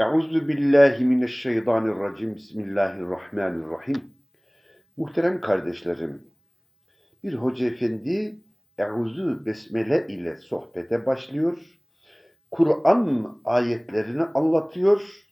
Euzu billahi mineşşeytanirracim. Bismillahirrahmanirrahim. Muhterem kardeşlerim, bir hoca efendi Euzu besmele ile sohbete başlıyor. Kur'an ayetlerini anlatıyor.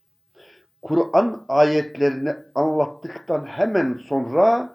Kur'an ayetlerini anlattıktan hemen sonra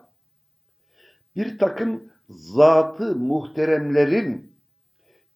bir takım zatı muhteremlerin,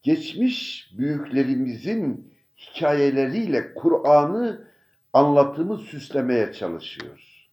geçmiş büyüklerimizin hikayeleriyle Kur'an'ı anlatımı süslemeye çalışıyor.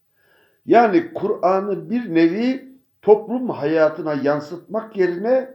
Yani Kur'an'ı bir nevi toplum hayatına yansıtmak yerine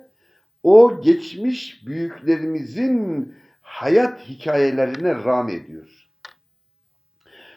o geçmiş büyüklerimizin hayat hikayelerine ram ediyor.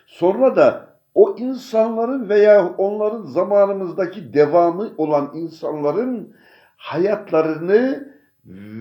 Sonra da o insanların veya onların zamanımızdaki devamı olan insanların hayatlarını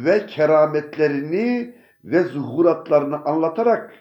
ve kerametlerini ve zuhuratlarını anlatarak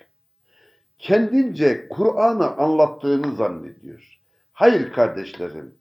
kendince Kur'an'ı anlattığını zannediyor. Hayır kardeşlerim.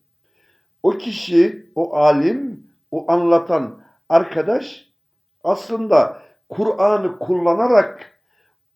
O kişi, o alim, o anlatan arkadaş aslında Kur'an'ı kullanarak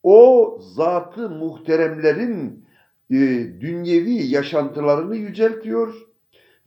o zatı muhteremlerin e, dünyevi yaşantılarını yüceltiyor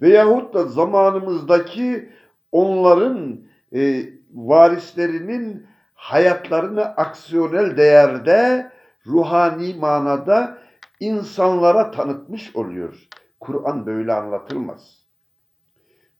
veyahut da zamanımızdaki onların e, varislerinin hayatlarını aksiyonel değerde, ruhani manada insanlara tanıtmış oluyor. Kur'an böyle anlatılmaz.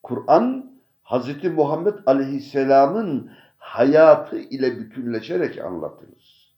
Kur'an Hz. Muhammed Aleyhisselam'ın hayatı ile bütünleşerek anlatılır.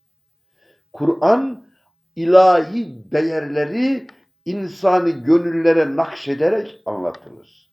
Kur'an ilahi değerleri insani gönüllere nakşederek anlatılır.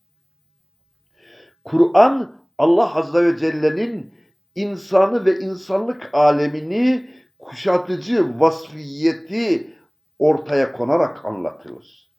Kur'an Allah Azze ve Celle'nin insanı ve insanlık alemini kuşatıcı vasfiyeti ortaya konarak anlatılır.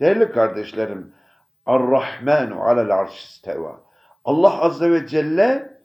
Değerli kardeşlerim, Ar-Rahmanu alel arş. Allah Azze ve Celle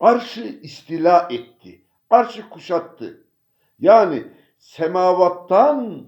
arşı istila etti. Arşı kuşattı. Yani semavattan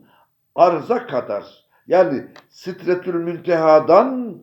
arza kadar yani Sitretül Münteha'dan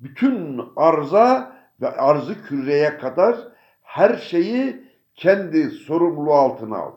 bütün arza ve arzı küreye kadar her şeyi kendi sorumluluğu altına aldı.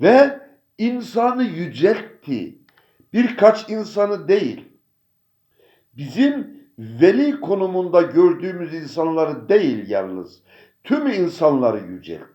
Ve insanı yüceltti. Birkaç insanı değil. Bizim veli konumunda gördüğümüz insanları değil yalnız. Tüm insanları yüceltti.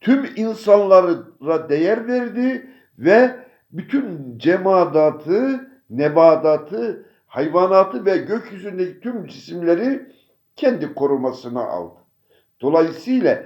Tüm insanlara değer verdi ve bütün cemadatı, nebadatı, hayvanatı ve gökyüzündeki tüm cisimleri kendi korumasına aldı. Dolayısıyla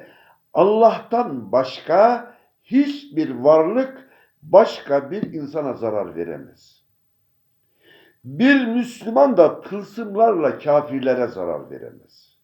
Allah'tan başka hiçbir varlık başka bir insana zarar veremez. Bir Müslüman da tılsımlarla kafirlere zarar veremez.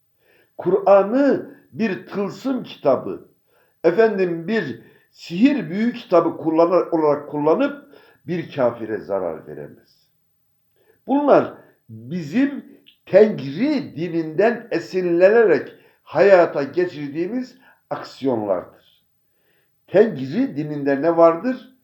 Kur'an'ı bir tılsım kitabı, efendim bir sihir büyü kitabı olarak kullanıp bir kafire zarar veremez. Bunlar bizim Tengri dininden esinlenerek hayata geçirdiğimiz aksiyonlardır. Tengri dininde ne vardır?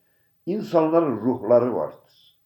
İnsanların ruhları vardır.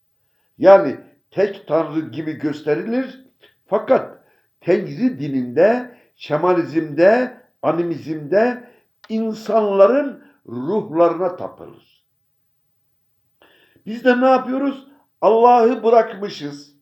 Yani tek tanrı gibi gösterilir fakat Tengri dininde, şemalizmde, animizmde insanların ruhlarına tapılır. Biz de ne yapıyoruz? Allah'ı bırakmışız.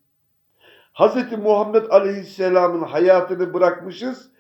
Hz. Muhammed Aleyhisselam'ın hayatını bırakmışız.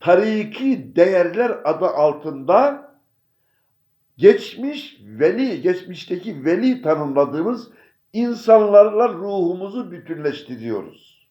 Tariki değerler adı altında geçmiş veli, geçmişteki veli tanımladığımız insanlarla ruhumuzu bütünleştiriyoruz.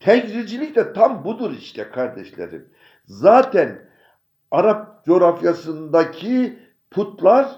Tegricilik de tam budur işte kardeşlerim. Zaten Arap coğrafyasındaki putlar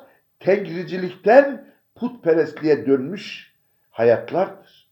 tegricilikten putperestliğe dönmüş hayatlardır.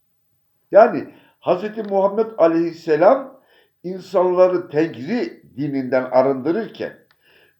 Yani Hz. Muhammed Aleyhisselam insanları tegri dininden arındırırken,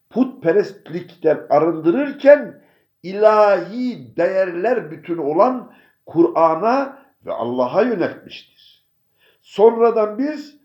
putperestlikten arındırırken ilahi değerler bütünü olan Kur'an'a ve Allah'a yönetmiştir. Sonradan biz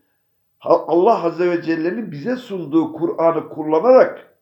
Allah Azze ve Celle'nin bize sunduğu Kur'an'ı kullanarak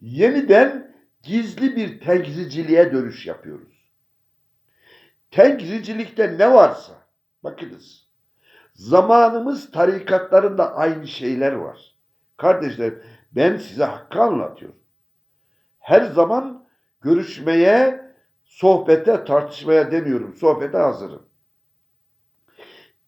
yeniden gizli bir tegriciliğe dönüş yapıyoruz. Tegricilikte ne varsa, bakınız, zamanımız tarikatlarında aynı şeyler var. Kardeşler, ben size hakkı anlatıyorum. her zaman görüşmeye, sohbete, tartışmaya demiyorum. Sohbete hazırım.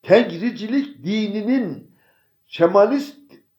Tengricilik dininin şemalist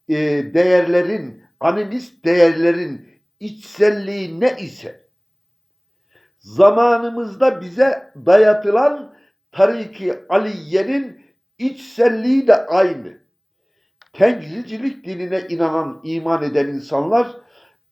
e, değerlerin, animist değerlerin içselliği ne ise zamanımızda bize dayatılan Tariki Aliye'nin içselliği de aynı. Tengricilik dinine inanan, iman eden insanlar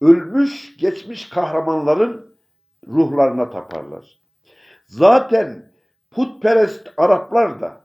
ölmüş, geçmiş kahramanların ruhlarına taparlar. Zaten putperest Araplar da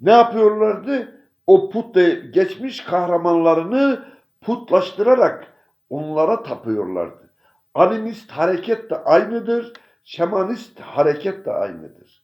ne yapıyorlardı? O put geçmiş kahramanlarını putlaştırarak onlara tapıyorlardı. Animist hareket de aynıdır, şemanist hareket de aynıdır.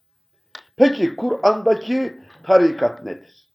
Peki Kur'an'daki tarikat nedir?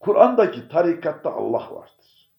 Kur'an'daki tarikatta Allah vardır.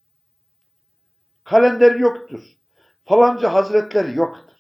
Kalender yoktur. Falancı hazretler yoktur.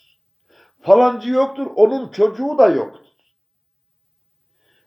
Falancı yoktur, onun çocuğu da yoktur.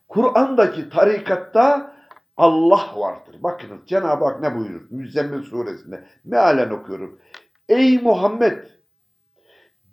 Kur'an'daki tarikatta Allah vardır. Bakınız Cenab-ı Hak ne buyurur? Müzzemmil suresinde. Mealen okuyorum. Ey Muhammed!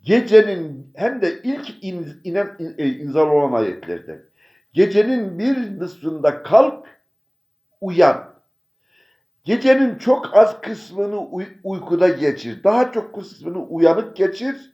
Gecenin hem de ilk in, inen e, inzal olan ayetlerde. Gecenin bir nısfında kalk, uyan. Gecenin çok az kısmını uy uykuda geçir. Daha çok kısmını uyanık geçir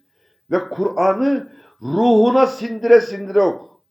ve Kur'an'ı ruhuna sindire sindire oku.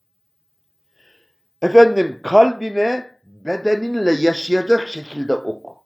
Efendim kalbine bedeninle yaşayacak şekilde oku.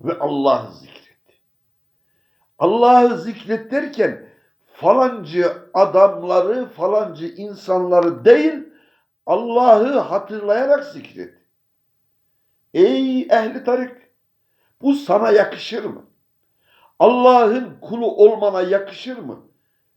Ve Allah'ı. Allah'ı zikret derken falancı adamları, falancı insanları değil, Allah'ı hatırlayarak zikret. Ey ehli tarik, bu sana yakışır mı? Allah'ın kulu olmana yakışır mı?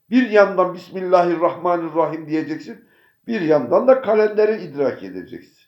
Bir yandan Bismillahirrahmanirrahim diyeceksin, bir yandan da kalenderi idrak edeceksin.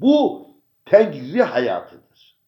Bu tengri hayatıdır.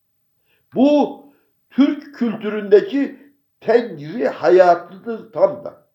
Bu Türk kültüründeki tengri hayatıdır tam da.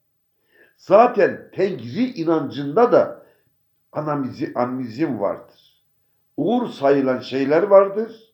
Zaten tengri inancında da anamizi, animizm vardır. Uğur sayılan şeyler vardır.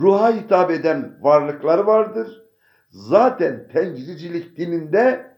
Ruha hitap eden varlıklar vardır. Zaten tengricilik dininde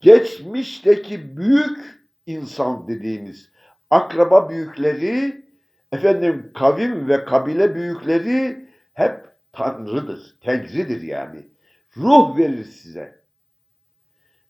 geçmişteki büyük insan dediğimiz akraba büyükleri, efendim kavim ve kabile büyükleri hep tanrıdır, tengridir yani. Ruh verir size.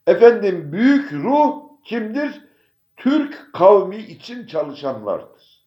Efendim büyük ruh kimdir? Türk kavmi için çalışanlardır.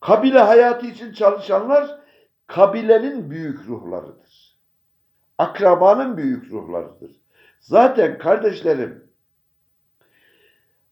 Kabile hayatı için çalışanlar kabilenin büyük ruhlarıdır. Akrabanın büyük ruhlarıdır. Zaten kardeşlerim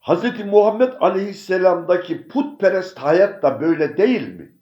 Hz. Muhammed Aleyhisselam'daki putperest hayat da böyle değil mi?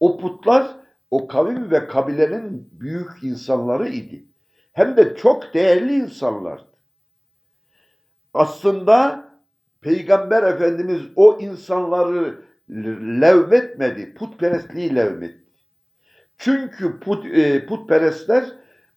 O putlar o kavim ve kabilenin büyük insanları idi. Hem de çok değerli insanlardı. Aslında Peygamber Efendimiz o insanları levmetmedi, putperestliği levmetti. Çünkü put, e, putperestler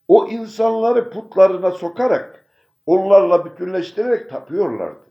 o insanları putlarına sokarak, onlarla bütünleştirerek tapıyorlardı.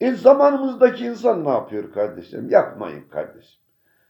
E zamanımızdaki insan ne yapıyor kardeşlerim? Yapmayın kardeşim.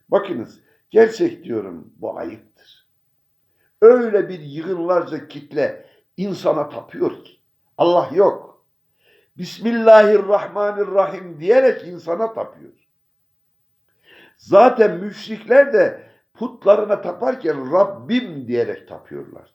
Bakınız gerçek diyorum bu ayıptır. Öyle bir yığınlarca kitle insana tapıyor ki. Allah yok. Bismillahirrahmanirrahim diyerek insana tapıyor. Zaten müşrikler de putlarına taparken Rabbim diyerek tapıyorlardı.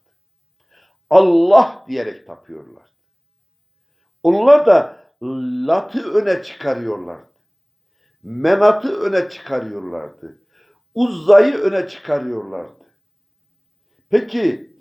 Allah diyerek tapıyorlardı. Onlar da Lat'ı öne çıkarıyorlardı. Menat'ı öne çıkarıyorlardı. Uzza'yı öne çıkarıyorlardı. Peki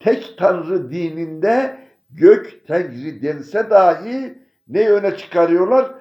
tek tanrı dininde gök tengri dense dahi ne öne çıkarıyorlar?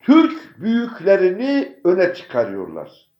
Türk büyüklerini öne çıkarıyorlar.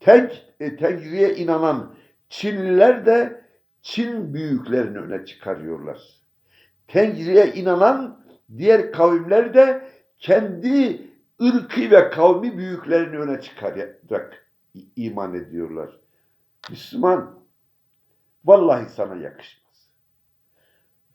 Tek, e, Tengri'ye inanan Çinliler de Çin büyüklerini öne çıkarıyorlar. Tengri'ye inanan diğer kavimler de kendi ırkı ve kavmi büyüklerini öne çıkararak iman ediyorlar. Müslüman, vallahi sana yakışmaz.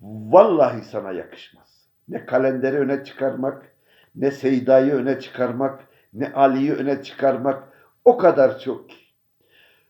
Vallahi sana yakışmaz. Ne kalenderi öne çıkarmak, ne Seyda'yı öne çıkarmak, ne Ali'yi öne çıkarmak o kadar çok ki.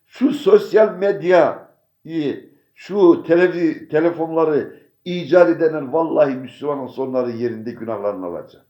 Şu sosyal medyayı şu televi, telefonları icat edenler vallahi Müslümanın sonları yerinde günahlarını alacak.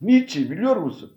Niçin biliyor musun?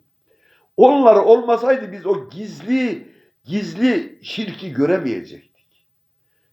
Onlar olmasaydı biz o gizli gizli şirki göremeyecektik.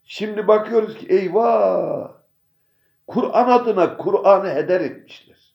Şimdi bakıyoruz ki eyvah Kur'an adına Kur'an'ı heder etmişler.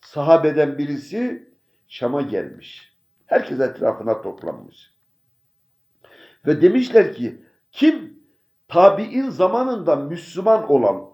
Sahabeden birisi Şam'a gelmiş. Herkes etrafına toplanmış. Ve demişler ki kim tabi'in zamanında Müslüman olan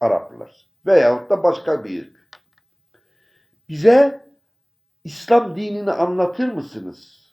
Araplar veyahut da başka bir. Bize İslam dinini anlatır mısınız?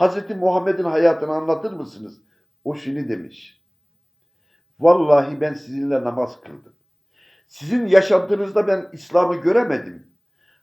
Hazreti Muhammed'in hayatını anlatır mısınız? O şunu demiş. Vallahi ben sizinle namaz kıldım. Sizin yaşantınızda ben İslam'ı göremedim.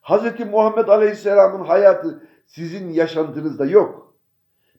Hazreti Muhammed Aleyhisselam'ın hayatı sizin yaşantınızda yok.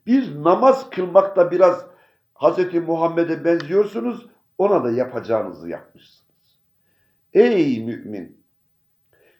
Bir namaz kılmakta biraz Hazreti Muhammed'e benziyorsunuz, ona da yapacağınızı yapmışsınız. Ey mümin!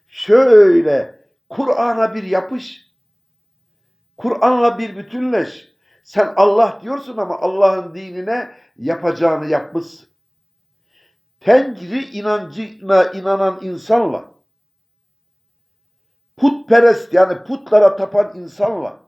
Şöyle Kur'an'a bir yapış. Kur'an'la bir bütünleş. Sen Allah diyorsun ama Allah'ın dinine yapacağını yapmışsın. Tengri inancına inanan insanla putperest yani putlara tapan insanla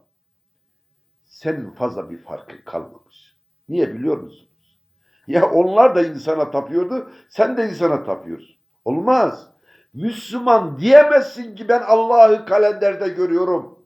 senin fazla bir farkı kalmamış. Niye biliyor musunuz? Ya onlar da insana tapıyordu, sen de insana tapıyorsun. Olmaz. Müslüman diyemezsin ki ben Allah'ı kalenderde görüyorum.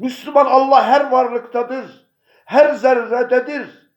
Müslüman Allah her varlıktadır. Her zerrededir.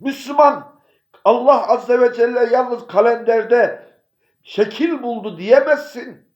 Müslüman Allah Azze ve Celle yalnız kalenderde şekil buldu diyemezsin.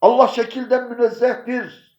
Allah şekilden münezzehtir.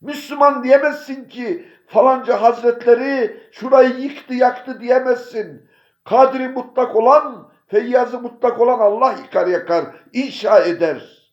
Müslüman diyemezsin ki falanca hazretleri şurayı yıktı yaktı diyemezsin. Kadri mutlak olan, feyyazı mutlak olan Allah yıkar yakar, inşa eder.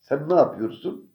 Sen ne yapıyorsun?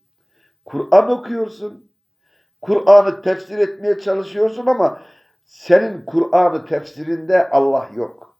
Kur'an okuyorsun. Kur'an'ı tefsir etmeye çalışıyorsun ama senin Kur'an'ı tefsirinde Allah yok.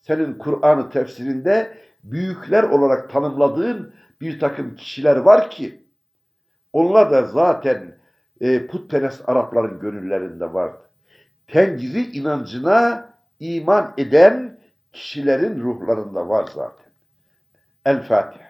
Senin Kur'an'ı tefsirinde büyükler olarak tanımladığın bir takım kişiler var ki onlar da zaten e, putperest Arapların gönüllerinde vardı. Tengri inancına iman eden kişilerin ruhlarında var zaten. El Fatiha.